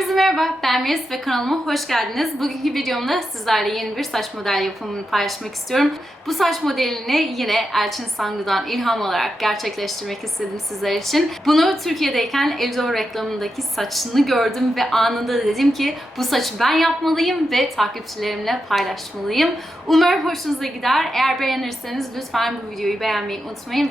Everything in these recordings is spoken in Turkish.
Herkese merhaba, ben Melis ve kanalıma hoş geldiniz. Bugünkü videomda sizlerle yeni bir saç model yapımını paylaşmak istiyorum. Bu saç modelini yine Elçin Sangu'dan ilham alarak gerçekleştirmek istedim sizler için. Bunu Türkiye'deyken Elzor reklamındaki saçını gördüm ve anında dedim ki bu saçı ben yapmalıyım ve takipçilerimle paylaşmalıyım. Umarım hoşunuza gider. Eğer beğenirseniz lütfen bu videoyu beğenmeyi unutmayın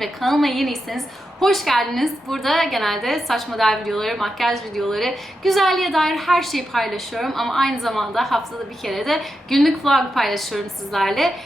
ve kanalıma yeniyseniz Hoş geldiniz. Burada genelde saç model videoları, makyaj videoları, güzelliğe dair her şeyi paylaşıyorum ama aynı zamanda haftada bir kere de günlük vlog paylaşıyorum sizlerle.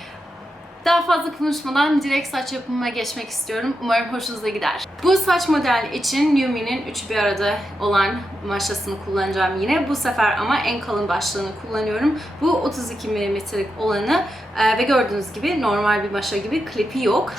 Daha fazla konuşmadan direkt saç yapımına geçmek istiyorum. Umarım hoşunuza gider. Bu saç model için Numi'nin üçü bir arada olan maşasını kullanacağım yine. Bu sefer ama en kalın başlığını kullanıyorum. Bu 32 mm'lik olanı Ee, ve gördüğünüz gibi normal bir maşa gibi klipi yok.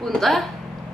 Bunda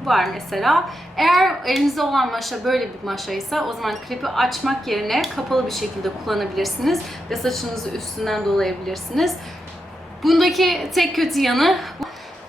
var mesela. Eğer elinizde olan maşa böyle bir maşaysa o zaman klipi açmak yerine kapalı bir şekilde kullanabilirsiniz ve saçınızı üstünden dolayabilirsiniz. Bundaki tek kötü yanı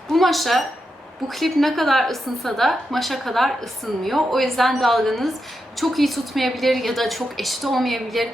bu maşa bu klip ne kadar ısınsa da maşa kadar ısınmıyor. O yüzden dalganız çok iyi tutmayabilir ya da çok eşit olmayabilir.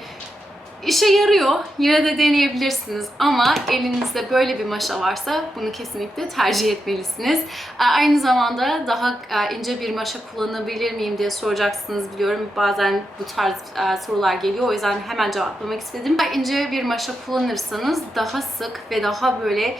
İşe yarıyor. Yine de deneyebilirsiniz. Ama elinizde böyle bir maşa varsa bunu kesinlikle tercih etmelisiniz. Ee, Aynı zamanda daha e, ince bir maşa kullanabilir miyim diye soracaksınız biliyorum. Bazen bu tarz e, sorular geliyor. O yüzden hemen cevaplamak istedim. İnce bir maşa kullanırsanız daha sık ve daha böyle e,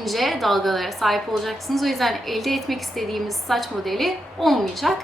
ince dalgalara sahip olacaksınız. O yüzden elde etmek istediğimiz saç modeli olmayacak.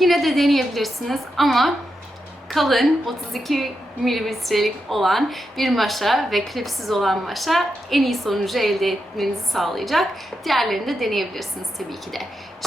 Yine de deneyebilirsiniz ama kalın 32 milimetrelik olan bir maşa ve klipsiz olan maşa en iyi sonucu elde etmenizi sağlayacak. Diğerlerini de deneyebilirsiniz tabii ki de.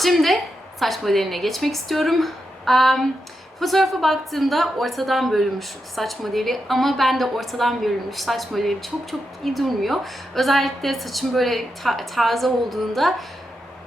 Şimdi saç modeline geçmek istiyorum. Um, fotoğrafa baktığımda ortadan bölünmüş saç modeli ama ben de ortadan bölünmüş saç modeli çok çok iyi durmuyor. Özellikle saçım böyle ta- taze olduğunda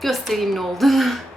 göstereyim ne olduğunu.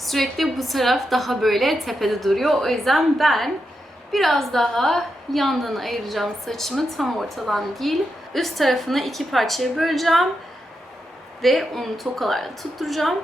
sürekli bu taraf daha böyle tepede duruyor. O yüzden ben biraz daha yandan ayıracağım saçımı tam ortadan değil. Üst tarafını iki parçaya böleceğim ve onu tokalarla tutturacağım.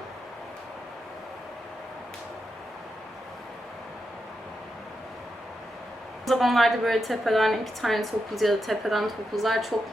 O zamanlarda böyle tepeden iki tane topuz ya da tepeden topuzlar çok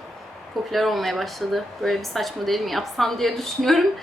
popüler olmaya başladı. Böyle bir saç modeli mi yapsam diye düşünüyorum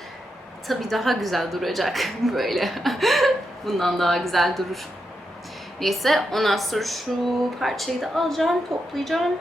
tabii daha güzel duracak böyle. Bundan daha güzel durur. Neyse ondan sonra şu parçayı da alacağım, toplayacağım.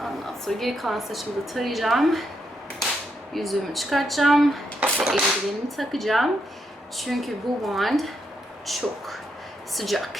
Ondan sonra geri kalan saçımı da tarayacağım. Yüzüğümü çıkartacağım. Ve eldivenimi takacağım. Çünkü bu wand çok sıcak.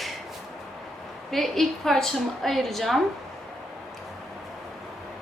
Ve ilk parçamı ayıracağım.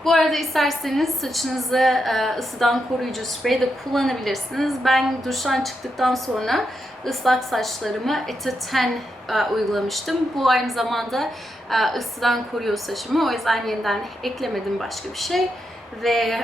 Bu arada isterseniz saçınızı e, ısıdan koruyucu sprey de kullanabilirsiniz. Ben duştan çıktıktan sonra ıslak saçlarıma Etaten e, uygulamıştım. Bu aynı zamanda e, ısıdan koruyor saçımı. O yüzden yeniden eklemedim başka bir şey. Ve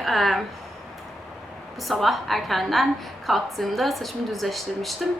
bu sabah erkenden kalktığımda saçımı düzleştirmiştim.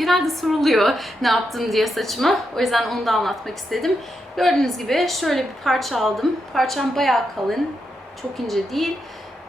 Genelde soruluyor ne yaptım diye saçıma. O yüzden onu da anlatmak istedim. Gördüğünüz gibi şöyle bir parça aldım. Parçam bayağı kalın. Çok ince değil.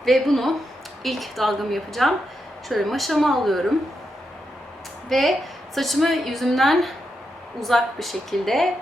Ve bunu ilk dalgamı yapacağım. Şöyle maşamı alıyorum. Ve saçımı yüzümden uzak bir şekilde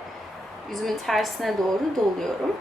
yüzümün tersine doğru doluyorum.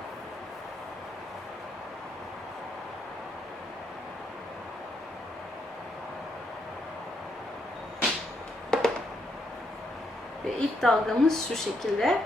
Ve ilk dalgamız şu şekilde.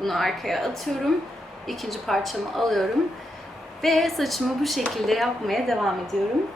Bunu arkaya atıyorum. İkinci parçamı alıyorum. Ve saçımı bu şekilde yapmaya devam ediyorum.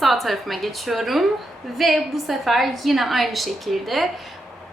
Sağ tarafıma geçiyorum ve bu sefer yine aynı şekilde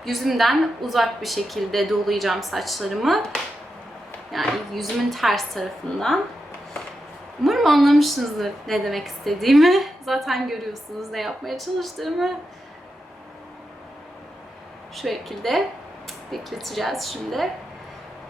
yüzümden uzak bir şekilde dolayacağım saçlarımı. Yani yüzümün ters tarafından. Umarım anlamışsınızdır ne demek istediğimi. Zaten görüyorsunuz ne yapmaya çalıştığımı. Şu şekilde bekleteceğiz şimdi.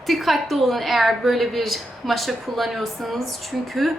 Dikkatli olun eğer böyle bir maşa kullanıyorsanız çünkü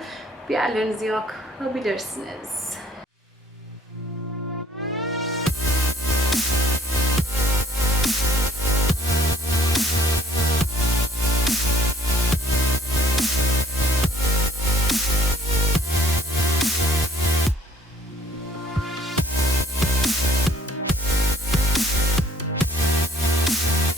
bir yerlerinizi yakabilirsiniz.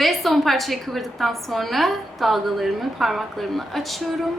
Ve son parçayı kıvırdıktan sonra dalgalarımı parmaklarımla açıyorum.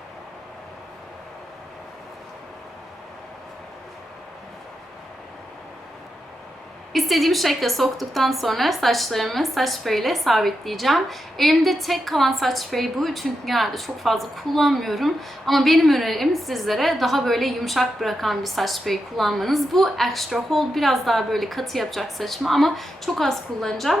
İstediğim şekle soktuktan sonra saçlarımı saç spreyiyle sabitleyeceğim. Elimde tek kalan saç spreyi bu çünkü genelde çok fazla kullanmıyorum. Ama benim önerim sizlere daha böyle yumuşak bırakan bir saç spreyi kullanmanız. Bu Extra Hold biraz daha böyle katı yapacak saçımı ama çok az kullanacağım.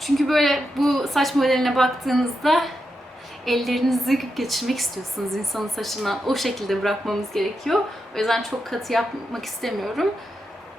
Çünkü böyle bu saç modeline baktığınızda ellerinizi geçirmek istiyorsunuz insanın saçından. O şekilde bırakmamız gerekiyor. O yüzden çok katı yapmak istemiyorum.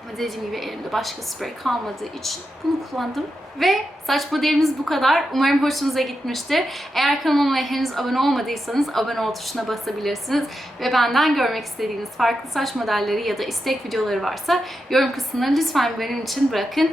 Ama dediğim gibi elimde başka sprey kalmadığı için bunu kullandım. Ve saç modelimiz bu kadar. Umarım hoşunuza gitmiştir. Eğer kanalıma henüz abone olmadıysanız abone ol tuşuna basabilirsiniz. Ve benden görmek istediğiniz farklı saç modelleri ya da istek videoları varsa yorum kısmına lütfen benim için bırakın.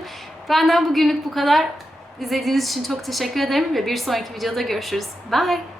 Benden bugünlük bu kadar. İzlediğiniz için çok teşekkür ederim ve bir sonraki videoda görüşürüz. Bye!